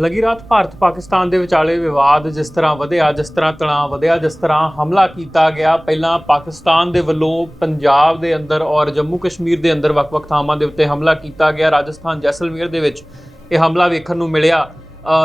ਲਗੀ ਰਾਤ ਭਾਰਤ ਪਾਕਿਸਤਾਨ ਦੇ ਵਿਚਾਲੇ ਵਿਵਾਦ ਜਿਸ ਤਰ੍ਹਾਂ ਵਧਿਆ, ਜਿਸ ਤਰ੍ਹਾਂ ਤਣਾਅ ਵਧਿਆ, ਜਿਸ ਤਰ੍ਹਾਂ ਹਮਲਾ ਕੀਤਾ ਗਿਆ, ਪਹਿਲਾਂ ਪਾਕਿਸਤਾਨ ਦੇ ਵੱਲੋਂ ਪੰਜਾਬ ਦੇ ਅੰਦਰ ਔਰ ਜੰਮੂ ਕਸ਼ਮੀਰ ਦੇ ਅੰਦਰ ਵੱਖ-ਵੱਖ ਥਾਵਾਂ ਦੇ ਉੱਤੇ ਹਮਲਾ ਕੀਤਾ ਗਿਆ। ਰਾਜਸਥਾਨ ਜੈਸਲਮੇਰ ਦੇ ਵਿੱਚ ਇਹ ਹਮਲਾ ਵੇਖਣ ਨੂੰ ਮਿਲਿਆ।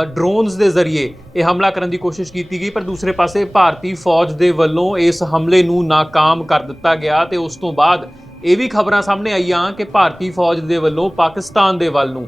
ਡਰੋਨਸ ਦੇ ਜ਼ਰੀਏ ਇਹ ਹਮਲਾ ਕਰਨ ਦੀ ਕੋਸ਼ਿਸ਼ ਕੀਤੀ ਗਈ, ਪਰ ਦੂਸਰੇ ਪਾਸੇ ਭਾਰਤੀ ਫੌਜ ਦੇ ਵੱਲੋਂ ਇਸ ਹਮਲੇ ਨੂੰ ਨਾਕਾਮ ਕਰ ਦਿੱਤਾ ਗਿਆ ਤੇ ਉਸ ਤੋਂ ਬਾਅਦ ਇਹ ਵੀ ਖਬਰਾਂ ਸਾਹਮਣੇ ਆਈਆਂ ਕਿ ਭਾਰਤੀ ਫੌਜ ਦੇ ਵੱਲੋਂ ਪਾਕਿਸਤਾਨ ਦੇ ਵੱਲ ਨੂੰ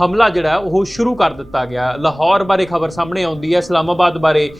ਹਮਲਾ ਜਿਹੜਾ ਉਹ ਸ਼ੁਰੂ ਕਰ ਦਿੱਤਾ ਗਿਆ। ਲਾਹੌਰ ਬਾਰੇ ਖਬਰ ਸਾਹਮਣੇ ਆਉਂਦੀ ਹੈ, ਇਸਲਾਮਾਬਾਦ ਬਾਰੇ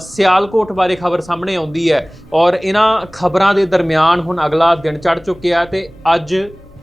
ਸਿਆਲਕੋਟ ਬਾਰੇ ਖਬਰ ਸਾਹਮਣੇ ਆਉਂਦੀ ਹੈ। ਔਰ ਇਹਨਾਂ ਖਬਰਾਂ ਦੇ ਦਰਮਿਆਨ ਹੁਣ ਅਗਲਾ ਦਿਨ ਚੜ ਚੁੱਕਿਆ ਤੇ ਅੱਜ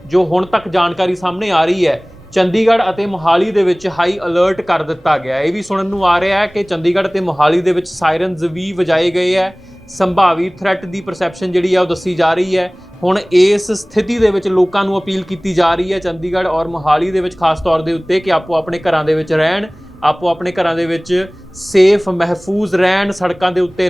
ਜੋ ਹੁਣ ਤੱਕ ਜਾਣਕਾਰੀ ਸਾਹਮਣੇ ਆ ਰਹੀ ਹੈ, ਚੰਡੀਗੜ੍ਹ ਅਤੇ ਮੋਹਾਲੀ ਦੇ ਵਿੱਚ ਹਾਈ ਅਲਰਟ ਕਰ ਦਿੱਤਾ ਗਿਆ ਇਹ ਵੀ ਸੁਣਨ ਨੂੰ ਆ ਰਿਹਾ ਹੈ ਕਿ ਚੰਡੀਗੜ੍ਹ ਤੇ ਮੋਹਾਲੀ ਦੇ ਵਿੱਚ ਸਾਇਰਨਸ ਵੀ ਵਜਾਏ ਗਏ ਹੈ। ਸੰਭਾਵੀ ਥ੍ਰੈਟ ਦੀ ਪਰਸੈਪਸ਼ਨ ਜਿਹੜੀ ਆ ਉਹ ਦੱਸੀ ਜਾ ਰਹੀ ਹੈ। ਹੁਣ ਇਸ ਸਥਿਤੀ ਦੇ ਵਿੱਚ ਲੋਕਾਂ ਨੂੰ ਅਪੀਲ ਕੀਤੀ ਜਾ ਰਹੀ ਹੈ ਚੰਡੀਗੜ੍ਹ ਔਰ ਮੋਹਾਲੀ ਦੇ ਵਿੱਚ, ਖਾਸ ਤੌਰ ਦੇ ਉੱਤੇ ਕਿ ਆਪੋ ਆਪਣੇ ਘਰਾਂ ਦੇ ਵਿੱਚ ਰਹਿਣ, ਆਪੋ ਆਪਣੇ ਘਰਾਂ ਦੇ ਵਿੱਚ ਸੇਫ ਮਹਿਫੂਜ਼ ਰਹਿਣ, ਸੜਕਾਂ ਦੇ ਉੱਤੇ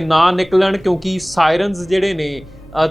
ਨਾ ਨਿਕਲਣ, ਕਿਉਂਕਿ ਸਾਇਰਨਸ ਜਿਹੜੇ ਨੇ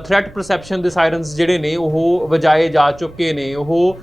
ਥ੍ਰੈਟ ਪਰਸੈਪਸ਼ਨ ਦੇ ਸਾਇਰਨਸ ਜਿਹੜੇ ਨੇ, ਉਹ ਵਜਾਏ ਜਾ ਚੁੱਕੇ ਨੇ। ਉਹ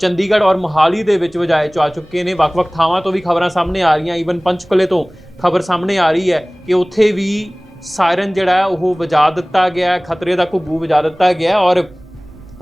ਚੰਡੀਗੜ੍ਹ ਔਰ ਮੋਹਾਲੀ ਦੇ ਵਿੱਚ ਵਜਾਏ ਜਾ ਚੁੱਕੇ ਨੇ। ਵੱਖ-ਵੱਖ ਥਾਵਾਂ ਤੋਂ ਵੀ ਖਬਰਾਂ ਸਾਹਮਣੇ ਆ ਰਹੀਆਂ। ਈਵਨ ਪੰਚਕੁਲੇ ਤੋਂ ਖਬਰ ਸਾਹਮਣੇ ਆ ਰਹੀ ਹੈ ਕਿ ਉੱਥੇ ਵੀ ਸਾਇਰਨ ਜਿਹੜਾ ਉਹ ਵਜਾ ਦਿੱਤਾ ਗਿਆ ਖਤਰੇ ਦਾ ਘੁੱਗੂ ਵਜਾ ਦਿੱਤਾ ਗਿਆ ਔਰ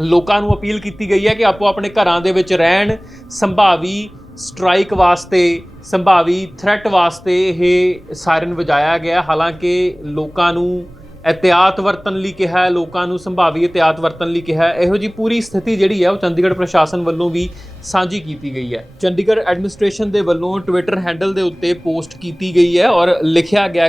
ਲੋਕਾਂ ਨੂੰ ਅਪੀਲ ਕੀਤੀ ਗਈ ਹੈ ਕਿ ਆਪੋ ਆਪਣੇ ਘਰਾਂ ਦੇ ਵਿੱਚ ਰਹਿਣ, ਸੰਭਾਵੀ ਸਟ੍ਰਾਈਕ ਵਾਸਤੇ, ਸੰਭਾਵੀ ਥ੍ਰੈਟ ਵਾਸਤੇ ਇਹ ਸਾਇਰਨ ਵਜਾਇਆ ਗਿਆ ਹਾਲਾਂਕਿ ਲੋਕਾਂ ਨੂੰ ਇhtiyਾਤ ਵਰਤਣ ਲਈ ਕਿਹਾ ਹੈ, ਲੋਕਾਂ ਨੂੰ ਸੰਭਾਵੀ ਇhtiyਾਤ ਵਰਤਣ ਲਈ ਕਿਹਾ ਹੈ, ਇਹੋ ਜੀ ਪੂਰੀ ਸਥਿਤੀ ਜਿਹੜੀ ਹੈ, ਉਹ ਚੰਡੀਗੜ੍ਹ ਪ੍ਰਸ਼ਾਸਨ ਵੱਲੋਂ ਵੀ ਸਾਂਝੀ ਕੀਤੀ ਗਈ ਹੈ। ਚੰਡੀਗੜ੍ਹ ਐਡਮਿਨਿਸਟ੍ਰੇਸ਼ਨ ਦੇ ਵੱਲੋਂ ਟਵਿੱਟਰ ਹੈਂਡਲ ਦੇ ਉੱਤੇ ਪੋਸਟ ਕੀਤੀ ਗਈ ਹੈ ਔਰ ਲਿਖਿਆ ਗਿਆ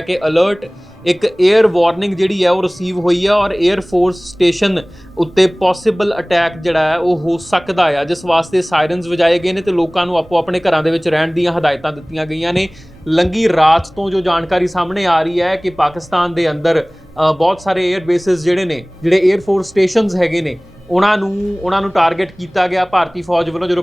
ਕਿ ਅਲਰਟ ਇੱਕ 에ਅਰ ਵਾਰਨਿੰਗ ਜਿਹੜੀ ਹੈ ਉਹ ਰਿਸੀਵ ਹੋਈ ਆ ਔਰ 에ਅਰ ਫੋਰਸ ਸਟੇਸ਼ਨ ਉੱਤੇ ਪੋਸੀਬਲ ਅਟੈਕ ਜਿਹੜਾ ਹੈ ਉਹ ਹੋ ਸਕਦਾ ਆ। ਜਿਸ ਵਾਸਤੇ ਸਾਇਰਨਸ ਵਜਾਏ ਗਏ ਨੇ ਤੇ ਲੋਕਾਂ ਨੂੰ ਆਪੋ ਆਪਣੇ ਘਰਾਂ ਦੇ ਵਿੱਚ ਰਹਿਣ ਦੀਆਂ ਹਦਾਇਤਾਂ ਦਿੱਤੀਆਂ ਗਈਆਂ ਨੇ। ਲੰਗੀ ਰਾਤ ਤੋਂ ਜੋ ਜਾਣਕਾਰੀ ਸਾਹਮਣੇ ਆ ਰਹੀ ਹੈ ਕਿ ਪਾਕਿਸਤਾਨ ਦੇ ਅੰਦਰ ਬਹੁਤ ਸਾਰੇ 에ਅਰ ਬੇਸਿਸ ਜਿਹੜੇ ਨੇ, ਜਿਹੜੇ 에ਅਰ ਫੋਰਸ ਸਟੇਸ਼ਨਸ ਹੈਗੇ ਨੇ, ਉਹਨਾਂ ਨੂੰ ਉਹਨਾਂ ਨੂੰ ਟਾਰਗੇਟ ਕੀਤਾ ਗਿਆ ਭਾਰਤੀ ਫੌਜ ਵੱਲੋਂ। ਜਦੋਂ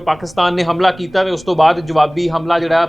ਪਾਕਿਸਤਾਨ ਨੇ ਹਮਲਾ ਕੀਤਾ ਤੇ ਉਸ ਤੋਂ ਬਾਅਦ ਜਵਾਬੀ ਹਮਲਾ ਜਿਹੜਾ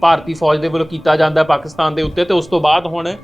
ਭਾਰਤੀ ਫੌਜ ਦੇ ਵੱਲੋਂ ਕੀਤਾ ਜਾਂਦਾ ਪਾਕਿਸਤਾਨ ਦੇ ਉੱਤੇ ਤੇ ਉਸ ਤੋਂ ਬਾਅਦ ਹੁਣ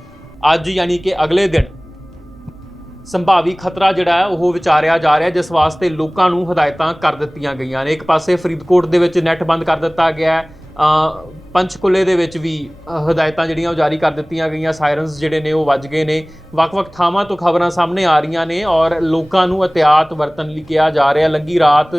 ਅੱਜ ਯਾਨੀ ਕਿ ਅਗਲੇ ਦਿਨ ਸੰਭਾਵੀ ਖਤਰਾ ਜਿਹੜਾ ਹੈ, ਉਹ ਵਿਚਾਰਿਆ ਜਾ ਰਿਹਾ ਜਿਸ ਵਾਸਤੇ ਲੋਕਾਂ ਨੂੰ ਹਦਾਇਤਾਂ ਕਰ ਦਿੱਤੀਆਂ ਗਈਆਂ ਨੇ। ਇੱਕ ਪਾਸੇ ਫਰੀਦਕੋਟ ਦੇ ਵਿੱਚ ਨੈਟ ਬੰਦ ਕਰ ਦਿੱਤਾ ਗਿਆ ਹੈ। ਪੰਚਕੁਲੇ ਦੇ ਵਿੱਚ ਵੀ ਹਦਾਇਤਾਂ ਜਿਹੜੀਆਂ ਉਹ ਜਾਰੀ ਕਰ ਦਿੱਤੀਆਂ ਗਈਆਂ। ਸਾਇਰਨਸ ਜਿਹੜੇ ਨੇ, ਉਹ ਵੱਜ ਗਏ ਨੇ। ਵੱਖ-ਵੱਖ ਥਾਵਾਂ ਤੋਂ ਖਬਰਾਂ ਸਾਹਮਣੇ ਆ ਰਹੀਆਂ ਨੇ ਔਰ ਲੋਕਾਂ ਨੂੰ ਇhtiyਾਤ ਵਰਤਣ ਲਈ ਕਿਹਾ ਜਾ ਰਿਹਾ। ਲੰਗੀ ਰਾਤ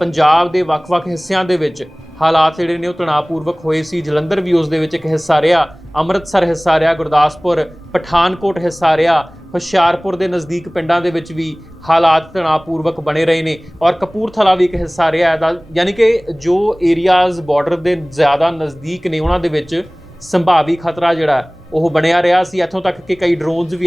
ਪੰਜਾਬ ਦੇ ਵੱਖ-ਵੱਖ ਹਿੱਸਿਆਂ ਦੇ ਵਿੱਚ ਹਾਲਾਤ ਜਿਹੜੇ ਨੇ ਉਹ ਤਣਾਅਪੂਰਵਕ ਹੋਏ ਸੀ। ਜਲੰਧਰ ਵੀ ਉਸ ਦੇ ਵਿੱਚ ਇੱਕ ਹਿੱਸਾ ਰਿਹਾ। ਅੰਮ੍ਰਿਤਸਰ ਹਿੱਸਾ ਰਿਹਾ। ਗੁਰਦਾਸਪੁਰ, ਪਠਾਨਕੋਟ ਹਿੱਸਾ ਰਿਹਾ। ਹੁਸ਼ਿਆਰਪੁਰ ਦੇ ਨਜ਼ਦੀਕ ਪਿੰਡਾਂ ਦੇ ਵਿੱਚ ਵੀ ਹਾਲਾਤ ਤਣਾਅਪੂਰਵਕ ਬਣੇ ਰਹੇ ਨੇ ਔਰ ਕਪੂਰਥਲਾ ਵੀ ਇੱਕ ਹਿੱਸਾ ਰਿਹਾ ਹੈ। ਦਾ- ਯਾਨੀ ਕਿ ਜੋ ਏਰੀਆਜ਼ ਬਾਰਡਰ ਦੇ ਜ਼ਿਆਦਾ ਨਜ਼ਦੀਕ ਨੇ, ਉਹਨਾਂ ਦੇ ਵਿੱਚ ਸੰਭਾਵੀ ਖਤਰਾ ਜਿਹੜਾ ਉਹ ਬਣਿਆ ਰਿਹਾ ਸੀ। ਇੱਥੋਂ ਤੱਕ ਕਿ ਕਈ ਡਰੋਨਸ ਵੀ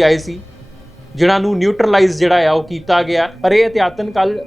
ਆਏ ਸੀ, ਜਿਨ੍ਹਾਂ ਨੂੰ ਨਿਊਟਰਲਾਈਜ਼ ਜਿਹੜਾ ਆ ਉਹ ਕੀਤਾ ਗਿਆ। ਪਰ ਇਹ ਇਤਿਆਤਨ ਕੱਲ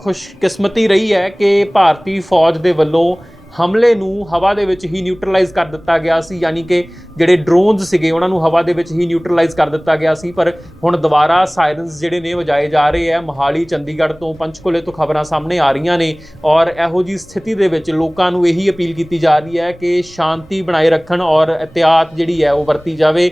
ਖੁਸ਼ਕਿਸਮਤੀ ਰਹੀ ਹੈ ਕਿ ਭਾਰਤੀ ਫੌਜ ਦੇ ਵੱਲੋਂ ਹਮਲੇ ਨੂੰ ਹਵਾ ਦੇ ਵਿੱਚ ਹੀ ਨਿਊਟਰਲਾਈਜ਼ ਕਰ ਦਿੱਤਾ ਗਿਆ ਸੀ, ਯਾਨੀ ਕਿ ਜਿਹੜੇ ਡਰੋਨਸ ਸੀਗੇ, ਉਹਨਾਂ ਨੂੰ ਹਵਾ ਦੇ ਵਿੱਚ ਹੀ ਨਿਊਟਰਲਾਈਜ਼ ਕਰ ਦਿੱਤਾ ਗਿਆ ਸੀ। ਪਰ ਹੁਣ ਦੁਬਾਰਾ ਸਾਇਰਨਸ ਜਿਹੜੇ ਨੇ ਵਜਾਏ ਜਾ ਰਹੇ ਆ ਮੋਹਾਲੀ, ਚੰਡੀਗੜ੍ਹ ਤੋਂ ਪੰਚਕੁਲੇ ਤੋਂ ਖਬਰਾਂ ਸਾਹਮਣੇ ਆ ਰਹੀਆਂ ਨੇ ਔਰ ਇਹੋ ਜੀ ਸਥਿਤੀ ਦੇ ਵਿੱਚ ਲੋਕਾਂ ਨੂੰ ਇਹੀ ਅਪੀਲ ਕੀਤੀ ਜਾ ਰਹੀ ਹੈ ਕਿ ਸ਼ਾਂਤੀ ਬਣਾਏ ਰੱਖਣ ਔਰ ਇhtiyਾਤ ਜਿਹੜੀ ਹੈ ਉਹ ਵਰਤੀ ਜਾਵੇ।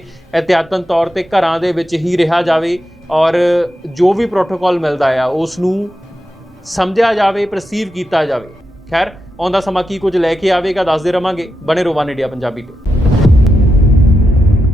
ਇhtiyਾਤਨ ਤੌਰ ਤੇ ਘਰਾਂ ਦੇ ਵਿੱਚ ਹੀ ਰਿਹਾ ਜਾਵੇ ਔਰ ਜੋ ਵੀ ਪ੍ਰੋਟੋਕਾਲ ਮਿਲਦਾ ਆ, ਉਸ ਨੂੰ ਸਮਝਿਆ ਜਾਵੇ ਪਰਸੀਵ ਕੀਤਾ ਜਾਵੇ। ਖੈਰ, ਆਉਂਦਾ ਸਮਾਂ ਕੀ ਕੁਝ ਲੈ ਕੇ ਆਵੇਗਾ, ਦੱਸਦੇ ਰਵਾਂਗੇ। ਬਣੇ ਰਹੋ ਇੰਡੀਆ ਪੰਜਾਬੀ ਤੇ।